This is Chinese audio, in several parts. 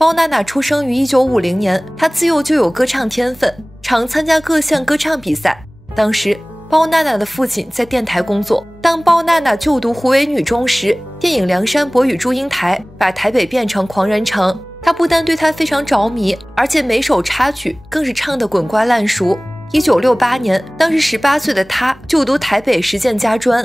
包娜娜出生于一九五零年，她自幼就有歌唱天分，常参加各项歌唱比赛。当时，包娜娜的父亲在电台工作。当包娜娜就读湖北女中时，电影《梁山伯与祝英台》把台北变成狂人城。她不但对她非常着迷，而且每首插曲更是唱得滚瓜烂熟。一九六八年，当时十八岁的她就读台北实践家专，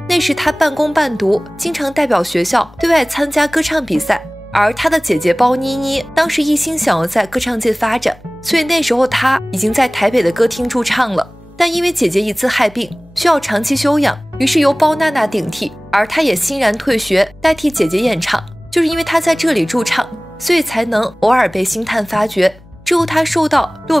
那时她半工半读，经常代表学校对外参加歌唱比赛。而他的姐姐包妮妮当时一心想要在歌唱界发展，所以那时候他已经在台北的歌厅驻唱了。但因为姐姐一次害病，需要长期休养，于是由包娜娜顶替，而他也欣然退学，代替姐姐演唱。就是因为他在这里驻唱，所以才能偶尔被星探发掘。之后他受到骆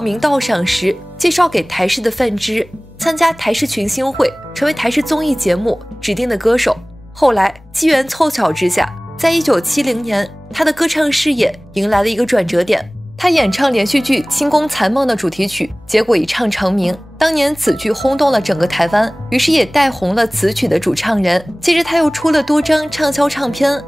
明道赏识，介绍给台视的分支，参加台视群星会，成为台视综艺节目指定的歌手。后来机缘凑巧之下，在一九七零年。他的歌唱事业迎来了一个转折点，他演唱连续剧《清宫残梦》的主题曲，结果一唱成名。当年此剧轰动了整个台湾，于是也带红了此曲的主唱人。接着他又出了多张畅销唱片，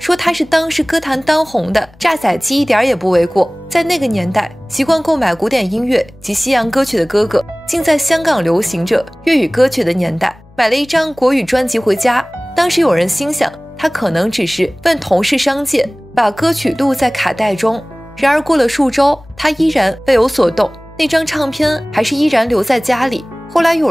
说他是当时歌坛当红的炸仔鸡，一点也不为过。在那个年代，习惯购买古典音乐及西洋歌曲的哥哥，竟在香港流行着粤语歌曲的年代，买了一张国语专辑回家。当时有人心想，他可能只是问同事商借。把歌曲录在卡带中，然而过了数周，他依然未有所动，那张唱片还是依然留在家里。后来有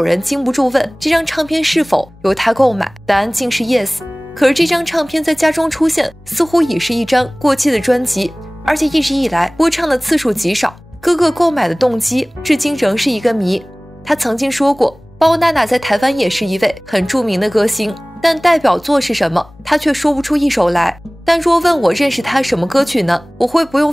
人禁不住问这张唱片是否由他购买，答案竟是 yes。可是这张唱片在家中出现，似乎已是一张过期的专辑，而且一直以来播唱的次数极少。哥哥购买的动机至今仍是一个谜。他曾经说过，包娜娜在台湾也是一位很著名的歌星，但代表作是什么，他却说不出一首来。但若问我认识他什么歌曲呢？我会不用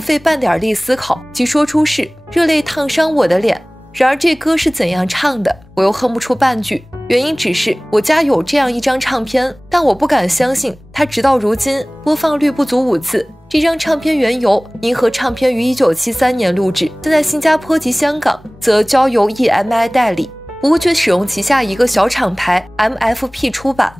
费半点力思考，即说出是热泪烫伤我的脸。然而这歌是怎样唱的，我又哼不出半句。原因只是我家有这样一张唱片，但我不敢相信它直到如今播放率不足五次。这张唱片原由银河唱片于一九七三年录制，但在新加坡及香港则交由 EMI 代理，不过却使用旗下一个小厂牌 MFP 出版，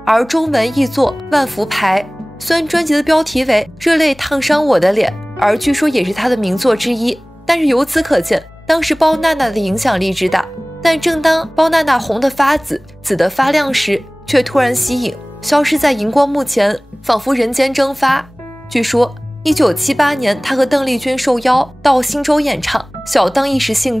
而中文译作万福牌。虽然专辑的标题为《热泪烫伤我的脸》，而据说也是他的名作之一，但是由此可见，当时包娜娜的影响力之大。但正当包娜娜红得发紫、紫得发亮时，却突然息影，消失在荧光幕前，仿佛人间蒸发。据说，一九七八年，她和邓丽君受邀到新洲演唱，小邓一时兴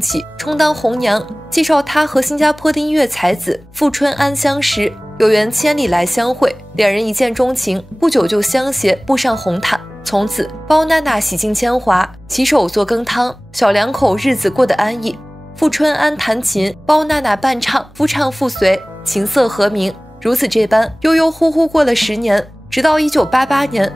起，充当红娘，介绍她和新加坡的音乐才子富春安相识。有缘千里来相会，两人一见钟情，不久就相携步上红毯。从此，包娜娜洗尽铅华，起手做羹汤，小两口日子过得安逸。富春安弹琴，包娜娜伴唱，夫唱妇随，琴瑟和鸣。如此这般，悠悠忽忽过了十年，直到一九八八年，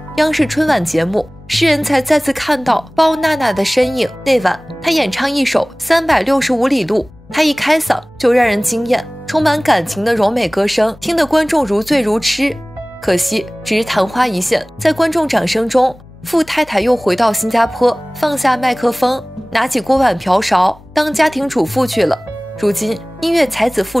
央视春晚节目，世人才再次看到包娜娜的身影。那晚，她演唱一首《三百六十五里路》，她一开嗓就让人惊艳。充满感情的柔美歌声，听得观众如醉如痴。可惜只是昙花一现，在观众掌声中，富太太又回到新加坡，放下麦克风，拿起锅碗瓢勺，当家庭主妇去了。如今，音乐才子傅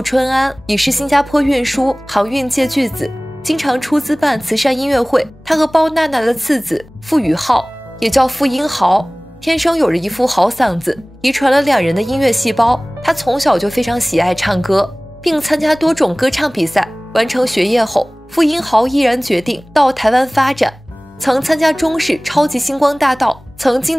春安已是新加坡运输航运界巨子，经常出资办慈善音乐会。他和包娜娜的次子傅宇浩，也叫傅英豪，天生有着一副好嗓子，遗传了两人的音乐细胞。他从小就非常喜爱唱歌。并参加多种歌唱比赛。完成学业后，傅英豪毅然决定到台湾发展。曾参加中视超级星光大道，曾进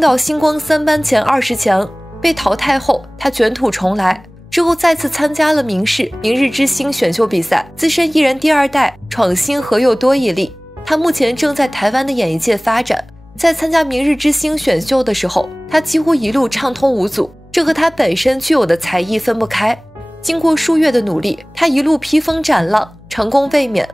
到星光三班前二十强。被淘汰后，他卷土重来，之后再次参加了明视明日之星选秀比赛。资深艺人第二代，闯星河又多一例。他目前正在台湾的演艺界发展。在参加明日之星选秀的时候，他几乎一路畅通无阻，这和他本身具有的才艺分不开。经过数月的努力，他一路披风斩浪，成功卫冕，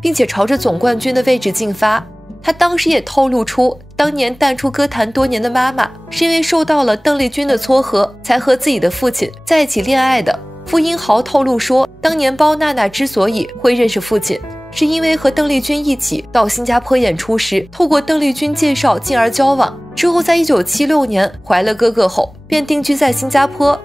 并且朝着总冠军的位置进发。他当时也透露出，当年淡出歌坛多年的妈妈，是因为受到了邓丽君的撮合，才和自己的父亲在一起恋爱的。傅英豪透露说，当年包娜娜之所以会认识父亲，是因为和邓丽君一起到新加坡演出时，透过邓丽君介绍，进而交往。之后，在一九七六年怀了哥哥后，便定居在新加坡。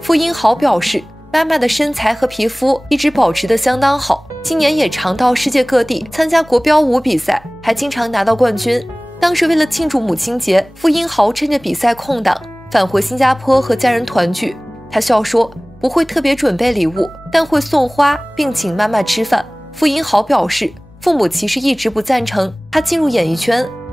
傅英豪表示。妈妈的身材和皮肤一直保持得相当好，今年也常到世界各地参加国标舞比赛，还经常拿到冠军。当时为了庆祝母亲节，傅英豪趁着比赛空档返回新加坡和家人团聚。他笑说不会特别准备礼物，但会送花并请妈妈吃饭。傅英豪表示，父母其实一直不赞成他进入演艺圈。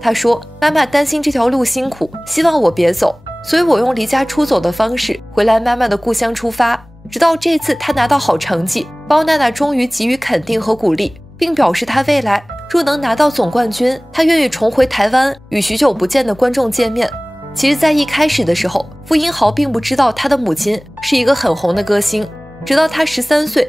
他说妈妈担心这条路辛苦，希望我别走，所以我用离家出走的方式回来妈妈的故乡出发。直到这次他拿到好成绩，包娜娜终于给予肯定和鼓励，并表示他未来。若能拿到总冠军，他愿意重回台湾与许久不见的观众见面。其实，在一开始的时候，傅英豪并不知道他的母亲是一个很红的歌星，直到他十三岁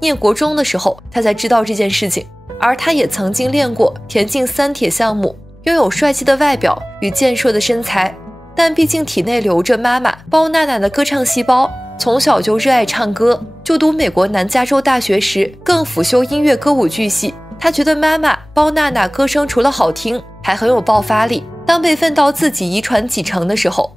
念国中的时候，他才知道这件事情。而他也曾经练过田径三铁项目，拥有帅气的外表与健硕的身材。但毕竟体内留着妈妈包娜娜的歌唱细胞，从小就热爱唱歌。就读美国南加州大学时，更辅修音乐歌舞剧系。他觉得妈妈包娜娜歌声除了好听，还很有爆发力。当被问到自己遗传几成的时候，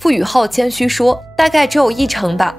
傅宇浩谦虚说：“大概只有一成吧。”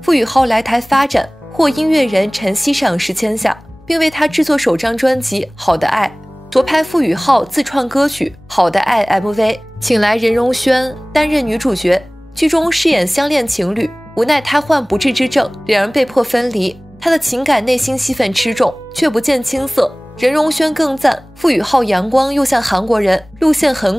傅宇浩来台发展，获音乐人陈曦赏识签下，并为他制作首张专辑《好的爱》，夺拍傅宇浩自创歌曲《好的爱》MV，请来任容萱担任女主角，剧中饰演相恋情侣，无奈他患不治之症，两人被迫分离。他的情感内心戏份吃重，却不见青涩。任容萱更赞傅宇浩阳光又像韩国人，路线很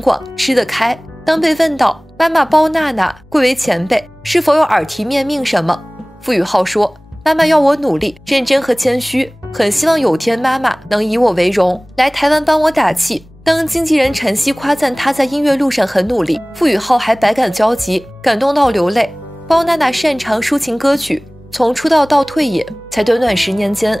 广，吃得开。当被问到妈妈包娜娜贵为前辈，是否有耳提面命什么？傅宇浩说：“妈妈要我努力、认真和谦虚，很希望有天妈妈能以我为荣，来台湾帮我打气。”当经纪人陈曦夸赞他在音乐路上很努力，傅宇浩还百感交集，感动到流泪。包娜娜擅长抒情歌曲，从出道到退隐，才短短十年间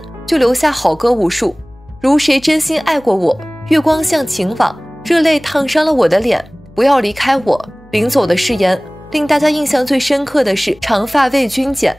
就留下好歌无数。如谁真心爱过我？月光像情网，热泪烫伤了我的脸。不要离开我。临走的誓言，令大家印象最深刻的是《长发为君剪》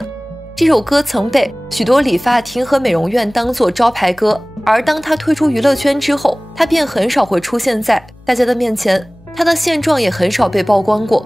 这首歌，曾被许多理发厅和美容院当做招牌歌。而当他退出娱乐圈之后，他便很少会出现在大家的面前，他的现状也很少被曝光过。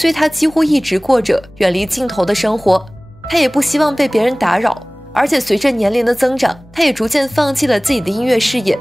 所以，他几乎一直过着远离镜头的生活。他也不希望被别人打扰。而且随着年龄的增长，他也逐渐放弃了自己的音乐事业，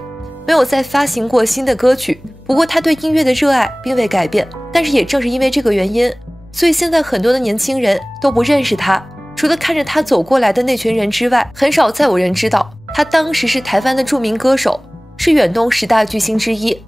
没有再发行过新的歌曲。不过他对音乐的热爱并未改变。但是也正是因为这个原因，所以现在很多的年轻人都不认识他，除了看着他走过来的那群人之外，很少再有人知道他当时是台湾的著名歌手，是远东十大巨星之一。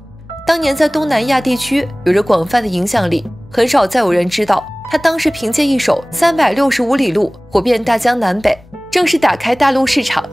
当年在东南亚地区有着广泛的影响力，很少再有人知道他当时凭借一首《三百六十五里路》火遍大江南北。正式打开大陆市场。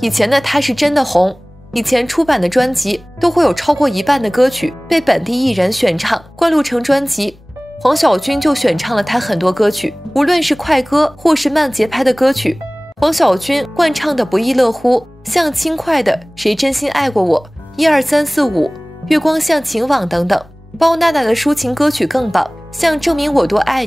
以前的他是真的红，以前出版的专辑都会有超过一半的歌曲被本地艺人选唱灌录成专辑。黄小军就选唱了他很多歌曲，无论是快歌或是慢节拍的歌曲，黄小军惯唱的不亦乐乎。像轻快的《谁真心爱过我》，一二三四五，月光像情网等等。包娜娜的抒情歌曲更棒，像《证明我多爱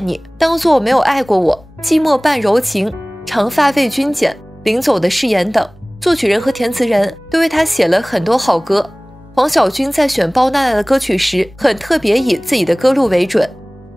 你》，当做我没有爱过我，寂寞伴柔情。长发为君剪，临走的誓言等，作曲人和填词人都为他写了很多好歌。黄小军在选包娜娜的歌曲时，很特别以自己的歌路为准。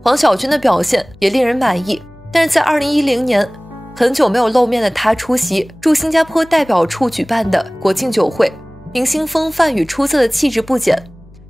黄小军的表现也令人满意。但是在二零一零年，很久没有露面的他出席驻新加坡代表处举办的国庆酒会，明星风范与出色的气质不减。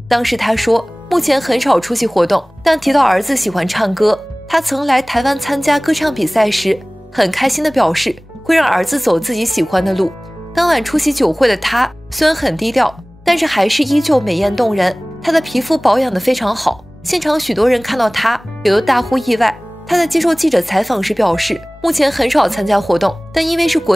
当时他说，目前很少出席活动，但提到儿子喜欢唱歌，他曾来台湾参加歌唱比赛时。很开心地表示会让儿子走自己喜欢的路。当晚出席酒会的他虽然很低调，但是还是依旧美艳动人。他的皮肤保养得非常好，现场许多人看到他也都大呼意外。他在接受记者采访时表示，目前很少参加活动，但因为是国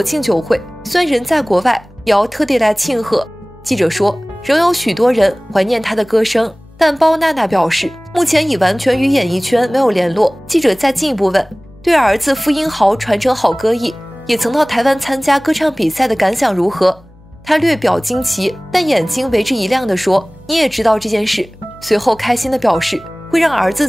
庆酒会，虽然人在国外，也要特地来庆贺。记者说，仍有许多人怀念他的歌声，但包娜娜表示，目前已完全与演艺圈没有联络。记者再进一步问。对儿子傅英豪传承好歌艺，也曾到台湾参加歌唱比赛的感想如何？他略表惊奇，但眼睛为之一亮地说：“你也知道这件事。”随后开心地表示会让儿子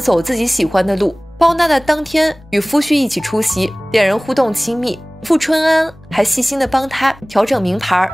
走自己喜欢的路。包娜娜当天与夫婿一起出席，两人互动亲密，傅春安还细心地帮他调整名牌，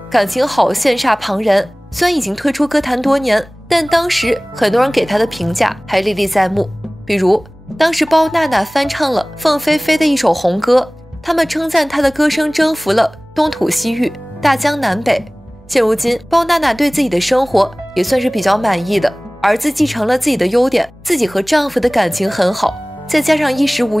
感情好羡煞旁人。虽然已经退出歌坛多年，但当时很多人给他的评价还历历在目，比如。当时包娜娜翻唱了凤飞飞的一首红歌，他们称赞她的歌声征服了东土西域、大江南北。现如今，包娜娜对自己的生活也算是比较满意的。儿子继承了自己的优点，自己和丈夫的感情很好，再加上衣食无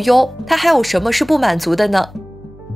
忧，她还有什么是不满足的呢？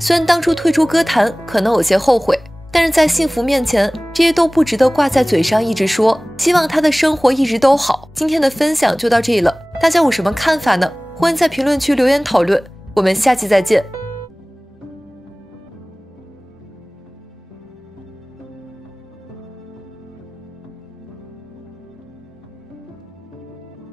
虽然当初退出歌坛可能有些后悔，但是在幸福面前，这些都不值得挂在嘴上一直说。希望他的生活一直都好。今天的分享就到这里了，大家有什么看法呢？欢迎在评论区留言讨论。我们下期再见。